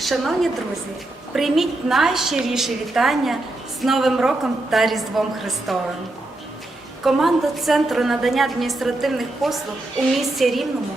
Шановні друзі, прийміть найщиріші вітання з Новим роком та Різдвом Христовим. Команда Центру надання адміністративних послуг у місті Рівному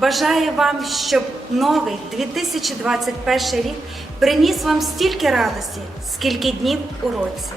бажає вам, щоб новий 2021 рік приніс вам стільки радості, скільки днів у році.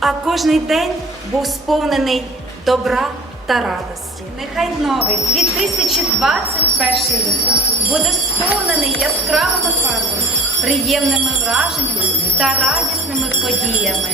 А кожний день був сповнений добра та радості. Нехай новий 2021 рік буде сповнений яскравими фарбами, приємними враженнями та радісними подіями.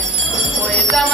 Ой, там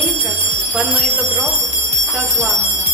в панує добробут та злагода,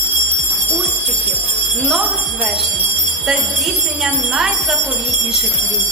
успіхів, нових звершень та здійснення найзаповітніших мрій.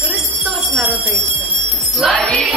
Христос народився! Славі